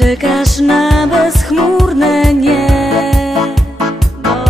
Czekasz na bezchmurne niebo no.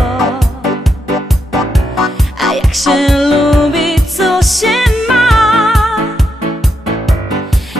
A jak się lubi, co się ma?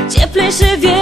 Cieplej się wie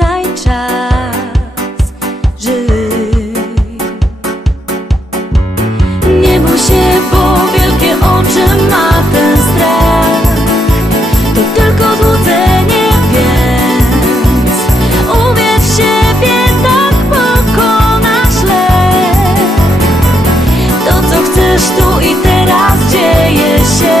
przecież tu i teraz dzieje się.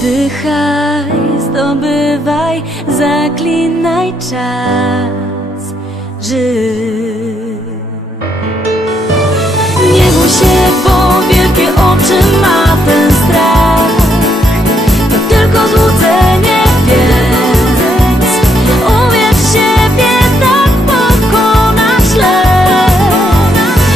Oddychaj, zdobywaj, zaklinaj czas Żyj